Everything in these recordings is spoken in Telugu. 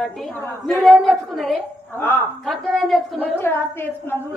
కాబట్టి మీరేం తెచ్చుకున్నారే కట్టం ఏం తెచ్చుకున్నారు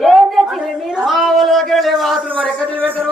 ఏం తెచ్చిండ్రు మీరు? మా వాళ్ళ దగ్గర లేవు ఆతులు మరి ఎక్కడ పెడతారు?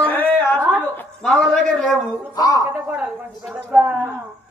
మా వాళ్ళ దగ్గర లేవు.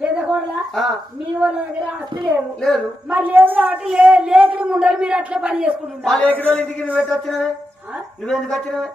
పేద కోడల ఆ, మీ వాళ్ళ దగ్గర ఆస్తి లేదు లేదు. మరి లేదు కాబట్టి లే లేకడి ముండలు మీరు అట్లా పని మా చేసుకుంటుంటారు లేకిడి వాళ్ళ ఇంటికి నువ్వు ఎట్టు వచ్చినవే? ఆ? నువ్వెందుకు వచ్చినవే?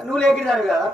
నువ్వు లేకిడి దాని కదా?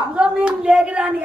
ఇంకో లేకరాని.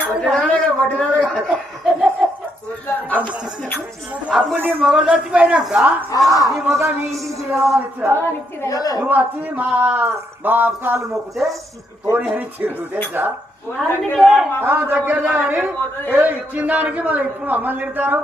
అప్పుడు నీ మొగలు చచ్చిపోయినాక నీ మొగ నీ ఇంటికి నువ్వు వచ్చి మా మా కాళ్ళు మొక్కితే పోనీ అని తెలుసా? అందుకే ఆ, దగ్గర అని ఏ ఇచ్చిన దానికి మళ్ళీ ఇప్పుడు మమ్మల్ని తిడతారు.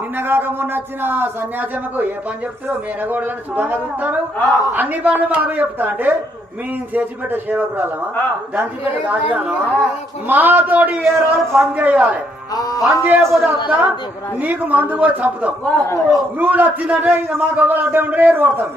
నిన్న కాక మొన్న వచ్చిన సన్యాసమ్మకు ఏ పని చెప్తారో మేనగోడలని శుభంగా చూస్తారు. అన్ని పనులు బాగా చెప్తా అంటే మీ చేసి పెట్టే సేవకురాలమా దంచి పెట్టే కాజాలమా మాతోటి ఏ రోజు పని చేయాలి. పని చేయకపోతే అత్త నీకు మందు పోయి చంపుతాం. నువ్వు వచ్చిందంటే ఇక మాకు ఎవరు అడ్డే ఉంటే ఏరు పడతాం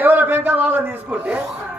ఎవరి పెంక వాళ్ళని తీసుకుంటే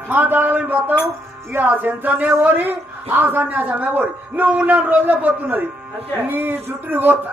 మా దాని మొత్తం ఇక ఆ సెన్సర్నే ఓడి ఆ సన్యాసమే ఓడి నువ్వు ఉన్న రోజులే పోతున్నది. నీ చుట్టూ పోతా.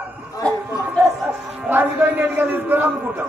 అందుకని నేటిగా తీసుకొని అమ్ముకుంటాం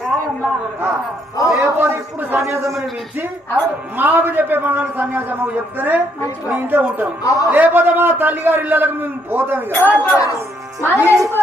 కాదమ్మా. ఆ, లేకపోతే ఇప్పుడు సన్యాసమని పిలిచి మాకు చెప్పే పనులను సన్యాసమ్మకు చెప్తేనే మీ ఇంట్లో ఉంటాం. లేకపోతే మా తల్లి గారి ఇళ్ళకి మేము పోతాం ఇక.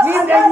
నేను ఏం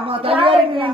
మా తల్లి గారికి ఏం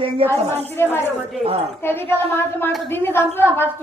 దీన్ని చంపుదాం అని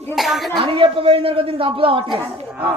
దీన్ని అట్లా. ఆ.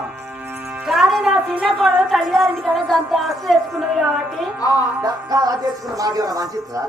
కానీ నా చిన్న కొడలు తల్లిగారింటి కదా అంత ఆస్తి తెచ్చుకున్నది కాబట్టి. దా- దా- అది తెచ్చుకున్న మాకేమైనా మంచిస్తుందా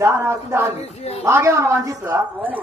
దాని ఆస్తి దాన్ని మాకేమైనా మంచిస్తుందా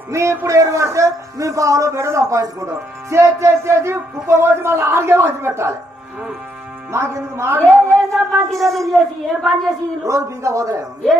మేము ఇప్పుడు ఏడు పడితే మేము పావులో పెడ సంపాదించుకుంటాం. చేసి చేసి చేసి కుప్ప పోసి మళ్ళీ ఆడికే మంచి పెట్టాలి. మాకెందుకు మా ఏ ఏందమ్మా తిరగదు చేసి ఏం పని చేసి? రోజు బీక పోతలేము ఏం.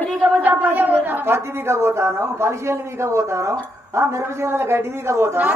పత్తి బీక పోతాను పలిశేళ్ళు బీక పోతాను ఆ మిరపచేనుల గడ్డి బీక పోతాను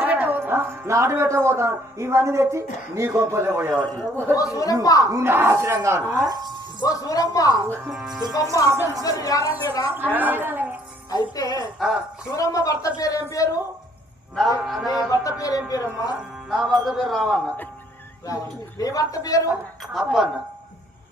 నాటు పెట్ట పోతాను ఇవన్నీ తెచ్చి నీ నువ్వు ఆశ్రయం కాదు. ఓ సూరమ్మ. సుబ్బమ్మ అంబేద్కర్ అయితే ఆ, సూరమ్మ భర్త పేరు ఏం పేరు? నా భర్త పేరు ఏం పేరమ్మా? నా భర్త పేరు రామన్న. నీ భర్త పేరు? అప్పన్న.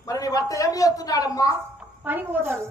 మరి నీ భర్త ఏం చేస్తున్నాడమ్మా? పనికి పోతాడు.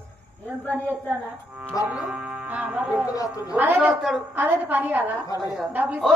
ఏం పని చేస్తాడా? అదైతే పని కదా.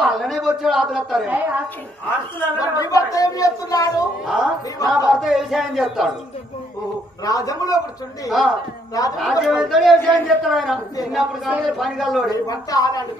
అల్లనే వచ్చాడు ఆతులు వస్తారు. ఏ, ఆస్తి. మరి నీ భర్త ఏం చేస్తున్నాడు? నా భర్త వ్యవసాయం చేస్తాడు? రాజములో కూర్చుండి రాజ్యం వ్యవసాయం చేస్తాడు ఆయన? చిన్నప్పుడు పని కల్లోడి నీ భర్త ఆడండి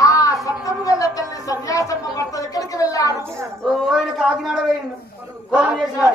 ఆ. సప్తము వెళ్ళకెళ్ళి సన్యాసమ్మ భర్త ఎక్కడికి వెళ్ళాడు ఆయన కాకినాడ.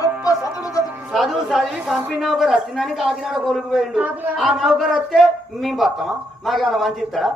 గొప్ప చదువు చదువు కంపెనీ నౌకరు వచ్చిందని కాకినాడ కొలుకు పోయిండు. ఆ నౌకరు వస్తే మేము బతామా మాకేమైనా మంచి ఇస్తాడా?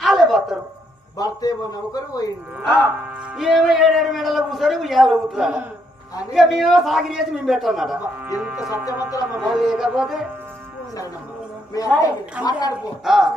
వాళ్ళే బతారు భర్త ఏమో నౌకరు పోయిండు. ఏమో ఏడేడు మెడల కూర్చొని ఉయ్యాలు ఊపుతాడు ఇక మేము సాగిరి చేసి మేము పెట్టన్నట ఎంత సత్యవంతులమ్మ మరి లేకపోతే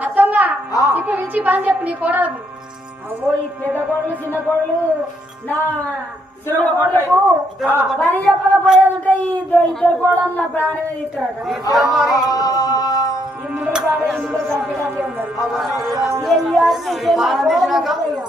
అత్తమ్మ. ఇప్పుడు పిలిచి పని చెప్పు నీ కొడదు అవ్వో ఈ పెద్ద కోడలు చిన్న కోడలు నా పని చెప్పకపోయేది ఉంటే ఈ ఇద్దరు ఇద్దరు కోడలు నా ప్రాణం ఇస్తాడు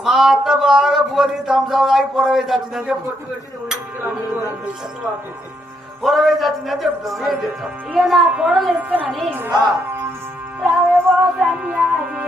మా అత్త బాగా పోని తమసాగి తాగి పొడవేసి వచ్చిందని చెప్పి పొడవేసి వచ్చిందని చెప్తాం ఏం చెప్తాం ఇక నా కోడలు ఇస్తానని రావేవో సన్యాసి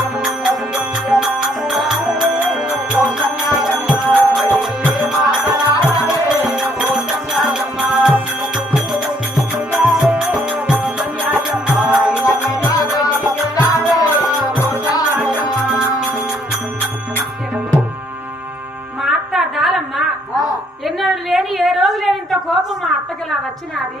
అత్తకి ఇలా వచ్చినది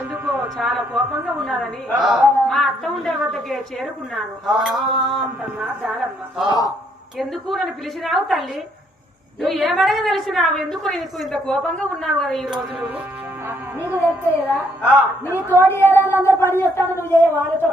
ఎందుకో చాలా కోపంగా ఉన్నదని మా అత్త ఉండే వద్దకే చేరుకున్నాను అత్తమ్మ దాలమ్మ. ఎందుకు నన్ను పిలిచినావు తల్లి? నువ్వు ఏమడగా తెలిసినావు ఎందుకు నీకు ఇంత కోపంగా ఉన్నావు కదా ఈ రోజు నువ్వు? నీకు తెలుస్తుందా నీ తోడి ఏరాళ్ళందరూ పని చేస్తాను నువ్వు చేయ వాళ్ళతో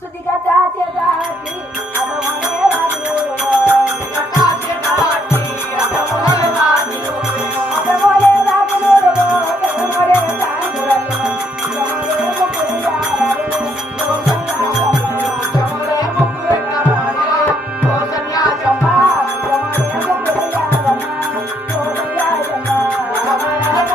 శుద్ధిగా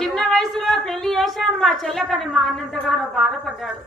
చిన్న వయసులో పెళ్ళి చేశాను. మా చెల్లెకని మా అన్నంతగానో బాధపడ్డాడు.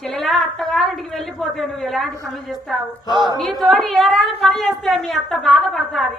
చెల్లెలా అత్తగారింటికి వెళ్ళిపోతే నువ్వు ఎలాంటి పనులు చేస్తావు? నీ తోటి ఏడాది పని చేస్తే మీ అత్త బాధపడతాది.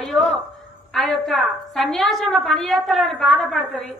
అయ్యో ఆ యొక్క సన్యాసమ్మ పని చేస్తారని బాధపడుతుంది.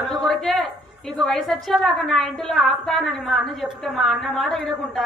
అందుకొరకే నీకు వయసు వచ్చేదాకా నా ఇంటిలో ఆపుతానని మా అన్న చెప్తే మా అన్న మాట వినకుండా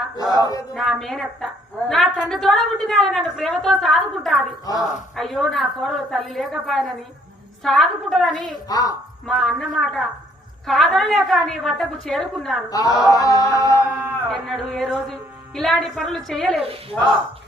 నా మేనత్త. నా తండ్రి తోడ పుట్టినాది నన్ను ప్రేమతో సాదుకుంటాది. అయ్యో నా కోడలు తల్లి లేకపోయానని సాదుకుంటదని మా అన్న మాట కాదనలేక నీ వద్దకు చేరుకున్నాను. ఎన్నడు ఏ రోజు ఇలాంటి పనులు చేయలేదు.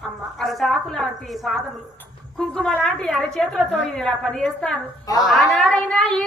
అమ్మ అరటాకు లాంటి పాదములు కుంకుమ లాంటి అరచేతులతో నేను ఇలా పని చేస్తాను ఆనాడైనా ఈనాడైనా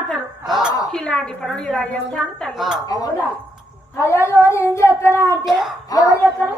రాసకాంతను ఇలాంటి పనులు ఇలా చేస్తాను తల్లి. అయ్యో ఏం చేస్తానా అంటే? ఎవరు చెప్తారు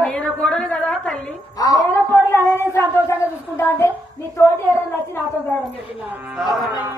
మేనకోడలు కదా తల్లి. నేను కోడలు అనేది సంతోషంగా చూసుకుంటా అంటే నీ తోటి ఎవరైనా వచ్చి నాతో చెప్తున్నాను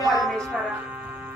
పరమేశ్వర?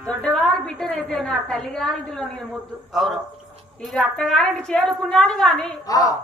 దొడ్డవారి బిడ్డనైతే నా తల్లిగారింటిలో నేను ముద్దు. అవును. ఇక అత్తగారింటి చేరుకున్నాను గాని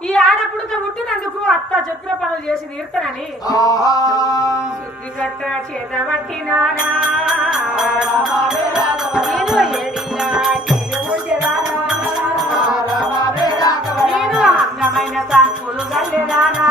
ఈ ఆడపుడుక ముట్టినందుకు అత్త చెప్పిన పనులు చేసి తీర్తనని. నేను ఏడినా తిరుగుచెరానా. నేను అందమైన కాన్పులు గల్లెరానా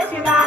Yes, you guys.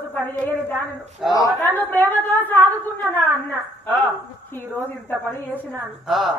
రోజు పని చేయని దానిను నన్ను ప్రేమతో సాదుకున్న నా అన్న ఈ రోజు ఇంత పని చేసినాను.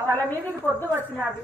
తల మీదకి పొద్దు వచ్చినది.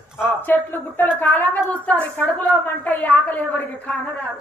చెట్లు గుట్టలు కాలంగా చూస్తారు. కడుపులో మంట ఈ ఆకలి ఎవరికి కానరాదు.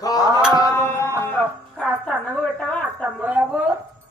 కాస్త అన్నగు పెట్టవా? అత్తమ్మ.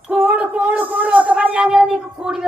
కూడు కూడు కూడు. ఒక పని నీకు కూడి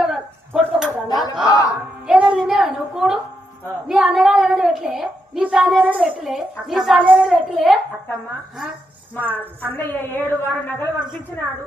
కొట్టుకుపోతుందా? ఏనాడు తిన్నావా నువ్వు కూడు? నీ అన్నగారు ఎన్నడు పెట్టలే? నీ తల్లి ఎన్నడు పెట్టలే? నీ తల్లి ఎన్నడు పెట్టలే? అత్తమ్మ. మా అన్నయ్య ఏడు వారు నగలు పంపించినాడు.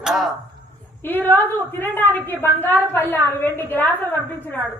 ఈ రోజు తినడానికి బంగారు పళ్ళాలు వెండి గ్లాసులు పంపించినాడు.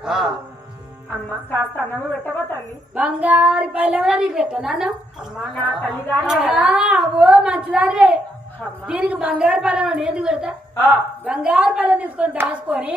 అమ్మ కాస్త అన్నము పెట్టవా తల్లి? బంగారు నీకు అమ్మ నా తల్లి గారి ఓ మంచిదారే దీనికి బంగారు పల్లెం ఎందుకు పెడతా? బంగారు పల్లెం తీసుకొని దాచుకొని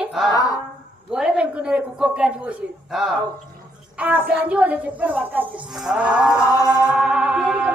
గోడ పెంకున్నది కుక్కొక్క గంజి పోసేది. ఆ. గంజి పోసే చెప్పాను వర్క్ దీనికి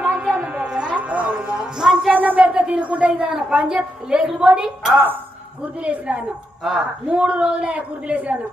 అన్నం పెడితే తినుకుంటే ఇదాన పంచ లేకులు పోడి కుర్తులేసిన అన్నం. మూడు రోజులే కుర్తులేసిన అన్నం.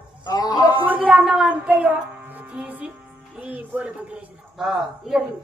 ఇక కుర్తులు అన్నం అంతే ఇక తీసి ఈ గోడ పెంకులేసిన ఇక తిను.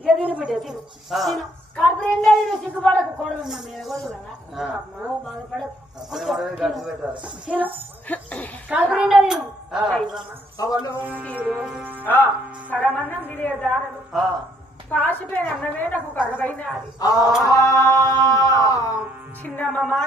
ఇక తిను బిడ్డ తిను. తిను. కడుపు నిండా తిను సిగ్గుపడకు. కొడలు ఉన్నా మీరు కొడలు కదా. బాధపడకు. తిను. కడుపు నిండా తిను. పరమన్నం తినే దారులు పాసిపోయిన అన్నమే నాకు కరువైనది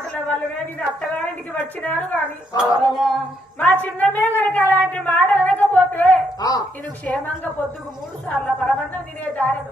మాటల వల్లనే నేను అత్తగారింటికి వచ్చినాను కానీ? మా చిన్నమ్మే కనుక అలాంటి మాట వినకపోతే నేను క్షేమంగా పొద్దుకు మూడు సార్లు పరమన్నం తినే దారదు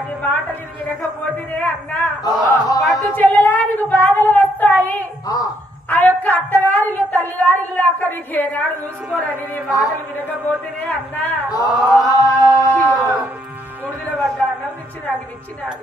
నీ మాటలు వినకపోతేనే అన్నా. పట్టు చెల్లెలా నీకు బాధలు వస్తాయి? ఆ. యొక్క అత్తగారిలు తల్లిగారిలు అక్కడ నీకు ఏనాడు చూసుకోరని నీ మాటలు వినకపోతేనే అన్నా. పడ్డ అన్నం ఇచ్చి నాకు ఇచ్చినాడు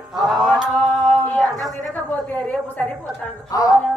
ఈ అన్నం తినకపోతే రేపు సరిపోతాను.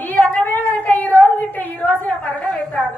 ఈ అన్నమే కనుక ఈ రోజు తింటే ఈ రోజే మరణం అవుతాడు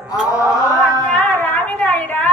అన్నా రామినాయుడా?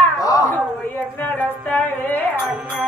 నువ్వు ఎన్నాడు వస్తావే అన్నా.